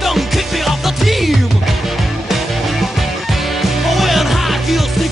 Don't kick me off the team. Oh, I Wearing high heels.